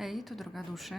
Hej, tu droga duszy.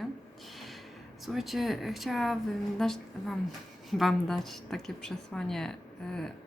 Słuchajcie, chciałabym dać wam, wam dać takie przesłanie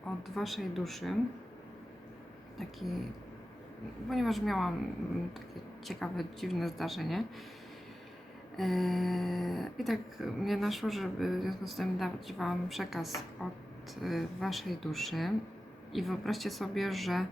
y, od waszej duszy. Taki, ponieważ miałam takie ciekawe, dziwne zdarzenie. Y, I tak mnie naszło, żeby w związku z tym dać wam przekaz od y, waszej duszy. I wyobraźcie sobie, że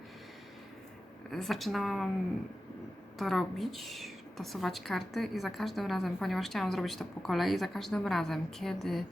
zaczynałam to robić, tasować karty i za każdym razem, ponieważ chciałam zrobić to po kolei, za każdym razem, kiedy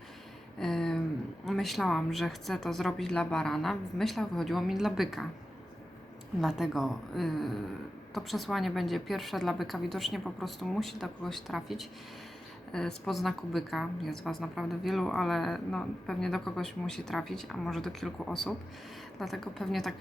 ym, myślałam, że chcę to zrobić dla barana, w myślach wychodziło mi dla byka. Dlatego y, to przesłanie będzie pierwsze dla byka. Widocznie po prostu musi do kogoś trafić y, spod znaku byka. Jest Was naprawdę wielu, ale no, pewnie do kogoś musi trafić, a może do kilku osób. Dlatego pewnie tak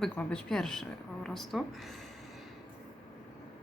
byk ma być pierwszy po prostu.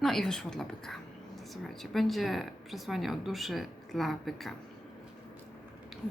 No i wyszło dla byka. Słuchajcie, będzie przesłanie od duszy dla byka.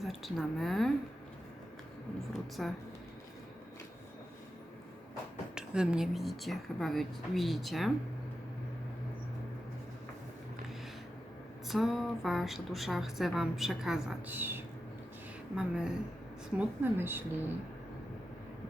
Zaczynamy. Wrócę. Czy wy mnie widzicie? Chyba widzicie. Co wasza dusza chce wam przekazać? Mamy smutne myśli.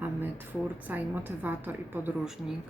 Mamy twórca i motywator i podróżnik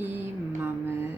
i mamy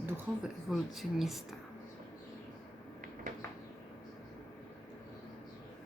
duchowy ewolucjonista.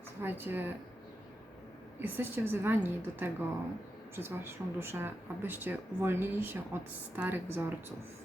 Słuchajcie, jesteście wzywani do tego przez Waszą duszę, abyście uwolnili się od starych wzorców,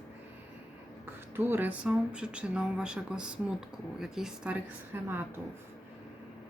które są przyczyną Waszego smutku, jakichś starych schematów.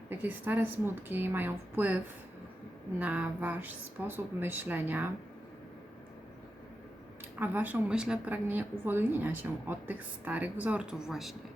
Jakieś stare smutki mają wpływ na Wasz sposób myślenia, a waszą myślę pragnie uwolnienia się od tych starych wzorców właśnie.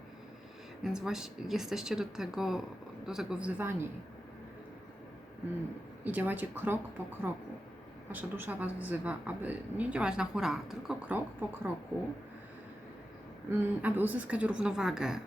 Więc właśnie jesteście do tego, do tego wzywani. Mm, I działacie krok po kroku. Wasza dusza was wzywa, aby nie działać na hura, tylko krok po kroku, mm, aby uzyskać równowagę,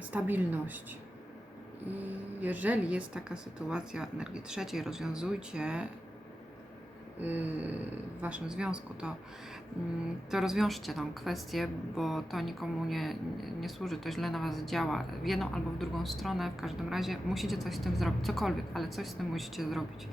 stabilność. I jeżeli jest taka sytuacja energii trzeciej, rozwiązujcie w waszym związku, to, mm, to rozwiążcie tą kwestię, bo to nikomu nie, nie, służy, to źle na was działa w jedną albo w drugą stronę. W każdym razie musicie coś z tym zrobić, cokolwiek, ale coś z tym musicie zrobić.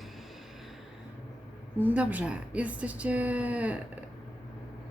Dobrze, jesteście.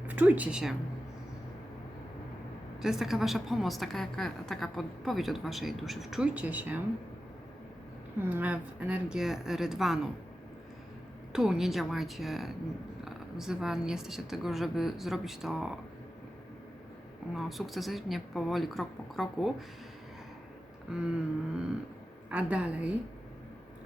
Wczujcie się. To jest taka wasza pomoc, taka, jaka, taka podpowiedź od waszej duszy. Wczujcie się mm, w energię rydwanu tu nie działajcie. Wzywani jesteście do tego, żeby zrobić to no, sukcesywnie, powoli, krok po kroku. Mm, a dalej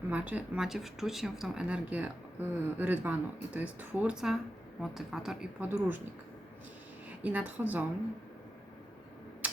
macie, macie wczuć się w tą energię y, rydwanu. I to jest twórca, motywator i podróżnik. I nadchodzą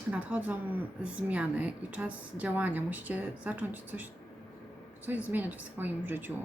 nadchodzą zmiany i czas działania. Musicie zacząć coś, coś zmieniać w swoim życiu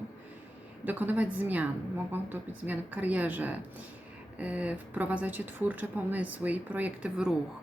dokonywać zmian. Mogą to być zmiany w karierze, yy, wprowadzajcie twórcze pomysły i projekty w ruch.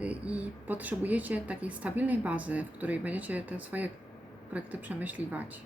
Yy, I potrzebujecie takiej stabilnej bazy, w której będziecie te swoje projekty przemyśliwać.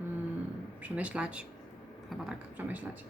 Mm, przemyślać, chyba tak, przemyślać,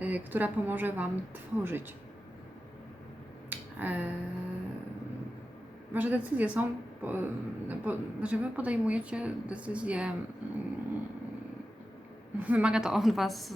yy, która pomoże Wam tworzyć. Wasze decyzje są, po, po, znaczy Wy podejmujecie decyzje mm, wymaga to od Was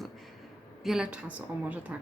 wiele czasu, o może tak.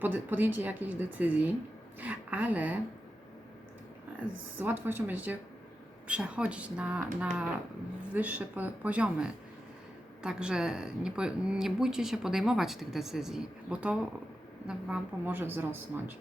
Pod, podjęcie jakiejś decyzji, ale z łatwością będziecie przechodzić na, na wyższe po, poziomy. Także nie, nie bójcie się podejmować tych decyzji, bo to Wam pomoże wzrosnąć.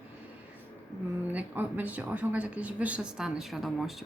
Mm, będziecie osiągać jakieś wyższe stany świadomości,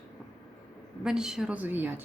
będziecie się rozwijać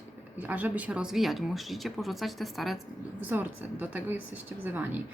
a żeby się rozwijać, musicie porzucać te stare wzorce. Do tego jesteście wzywani.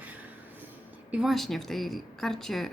I właśnie w tej karcie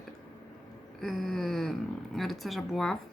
yy, rycerza buław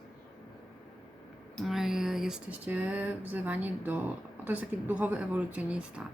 yy, jesteście wzywani do. To jest taki duchowy ewolucjonista.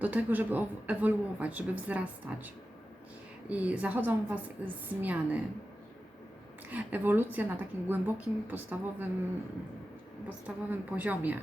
Do tego, żeby ewoluować, żeby wzrastać. I zachodzą w Was zmiany. Ewolucja na takim głębokim, podstawowym, podstawowym poziomie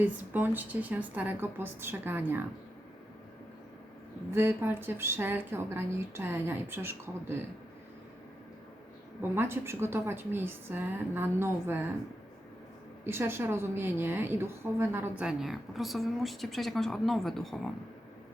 Wyzbądźcie się starego postrzegania. Wypalcie wszelkie ograniczenia i przeszkody, bo macie przygotować miejsce na nowe i szersze rozumienie i duchowe narodzenie. Po prostu wy musicie przejść jakąś odnowę duchową.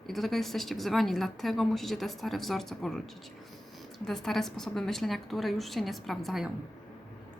I do tego jesteście wzywani, dlatego musicie te stare wzorce porzucić. Te stare sposoby myślenia, które już się nie sprawdzają.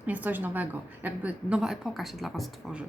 Jest coś nowego, jakby nowa epoka się dla Was tworzy.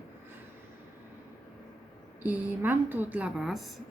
I mam tu dla Was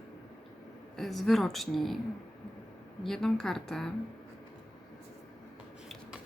y, z wyroczni jedną kartę.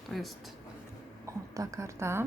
To jest o, ta karta.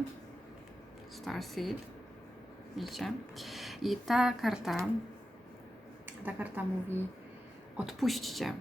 Starseed. Widzicie? I ta karta, ta karta mówi odpuśćcie.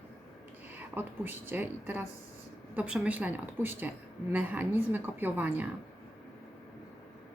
Odpuśćcie i teraz do przemyślenia. Odpuśćcie mechanizmy kopiowania,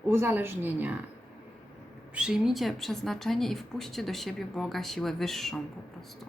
uzależnienia. Przyjmijcie przeznaczenie i wpuśćcie do siebie Boga siłę wyższą po prostu.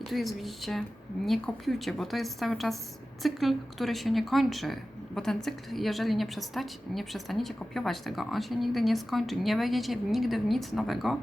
I tu jest, widzicie, nie kopiujcie, bo to jest cały czas cykl, który się nie kończy. Bo ten cykl, jeżeli nie, przestać, nie przestaniecie kopiować tego, on się nigdy nie skończy. Nie wejdziecie nigdy w nic nowego,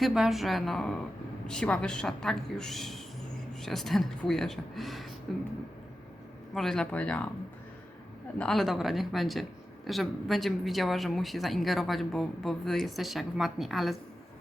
chyba że no, siła wyższa tak już się zdenerwuje, że może źle powiedziałam. No ale dobra, niech będzie. Że będzie widziała, że musi zaingerować, bo, bo wy jesteście jak w matni, ale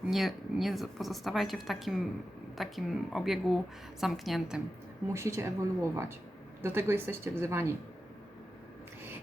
nie, nie pozostawajcie w takim, takim obiegu zamkniętym. Musicie ewoluować. Do tego jesteście wzywani.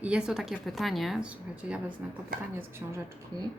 I jest tu takie pytanie, słuchajcie, ja wezmę to pytanie z książeczki.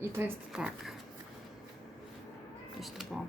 I to jest tak. Gdzieś to było.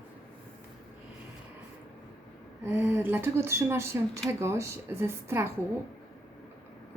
E, Dlaczego trzymasz się czegoś ze strachu,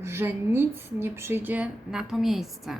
że nic nie przyjdzie na to miejsce?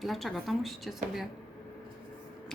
Dlaczego? To musicie sobie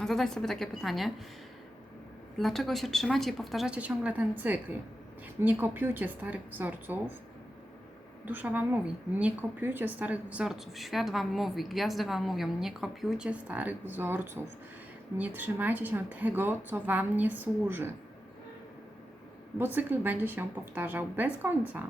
zadać sobie takie pytanie. Dlaczego się trzymacie i powtarzacie ciągle ten cykl? Nie kopiujcie starych wzorców. Dusza Wam mówi, nie kopiujcie starych wzorców. Świat Wam mówi, gwiazdy Wam mówią, nie kopiujcie starych wzorców. Nie trzymajcie się tego, co Wam nie służy. Bo cykl będzie się powtarzał bez końca.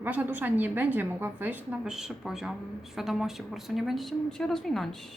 Wasza dusza nie będzie mogła wejść na wyższy poziom świadomości, po prostu nie będziecie mogli się rozwinąć.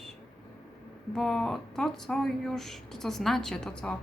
Bo to, co już, to, co znacie, to, co,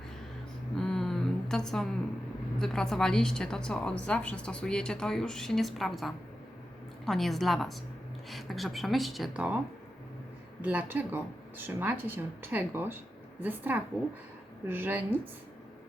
mm, to, co wypracowaliście, to, co od zawsze stosujecie, to już się nie sprawdza. To nie jest dla Was. Także przemyślcie to, dlaczego trzymacie się czegoś ze strachu, że nic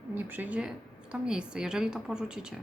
nie przyjdzie to miejsce, jeżeli to porzucicie.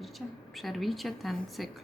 Widzicie? Przerwijcie ten cykl.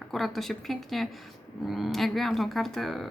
Akurat to się pięknie, mm, jak miałam tą kartę,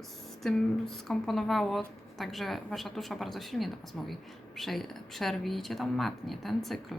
z tym skomponowało, także wasza dusza bardzo silnie do was mówi. Prze- Przerwijcie tą matnię, ten cykl.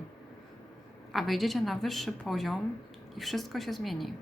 A wejdziecie na wyższy poziom i wszystko się zmieni.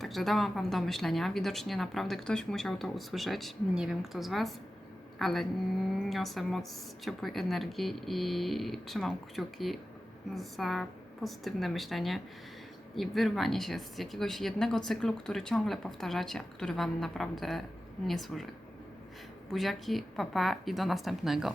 Także dałam Wam do myślenia. Widocznie naprawdę ktoś musiał to usłyszeć. Nie wiem kto z Was, ale niosę moc ciepłej energii i trzymam kciuki za pozytywne myślenie i wyrwanie się z jakiegoś jednego cyklu, który ciągle powtarzacie, a który Wam naprawdę nie służy. Buziaki, papa i do następnego.